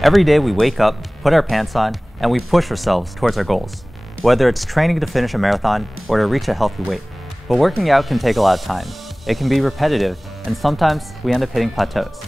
Every day we wake up, put our pants on, and we push ourselves towards our goals, whether it's training to finish a marathon or to reach a healthy weight. But working out can take a lot of time. It can be repetitive, and sometimes we end up hitting plateaus.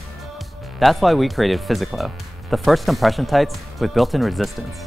That's why we created Physiclo, the first compression tights with built-in resistance.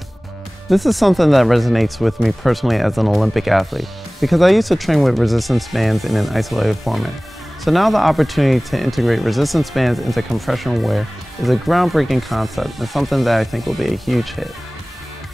This is something that resonates with me personally as an Olympic athlete, because I used to train with resistance bands in an isolated format. So now the opportunity to integrate resistance bands into compression wear is a groundbreaking concept and something that I think will be a huge hit.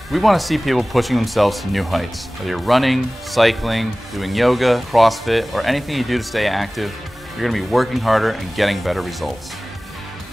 We want to see people pushing themselves to new heights. Whether you're running, cycling, doing yoga, CrossFit, or anything you do to stay active, you're going to be working harder and getting better results.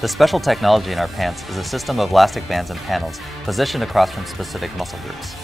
The special technology in our pants is a system of elastic bands and panels positioned across from specific muscle groups.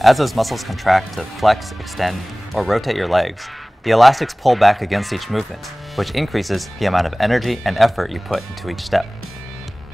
As those muscles contract to flex, extend, or rotate your legs, the elastics pull back against each movement, which increases the amount of energy and effort you put into each step.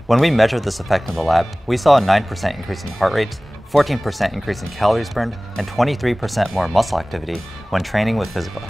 When we measured this effect in the lab, we saw a 9% increase in heart rate, 14% increase in calories burned, and 23% more muscle activity when training with Physiclo.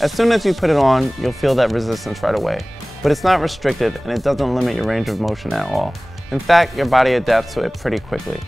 As soon as you put it on, you'll feel that resistance right away. But it's not restricted and it doesn't limit your range of motion at all. In fact, your body adapts to it pretty quickly.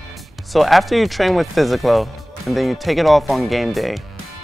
So after you train with Physiclo, and then you take it off on game day,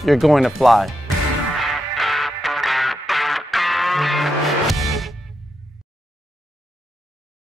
you're going to fly.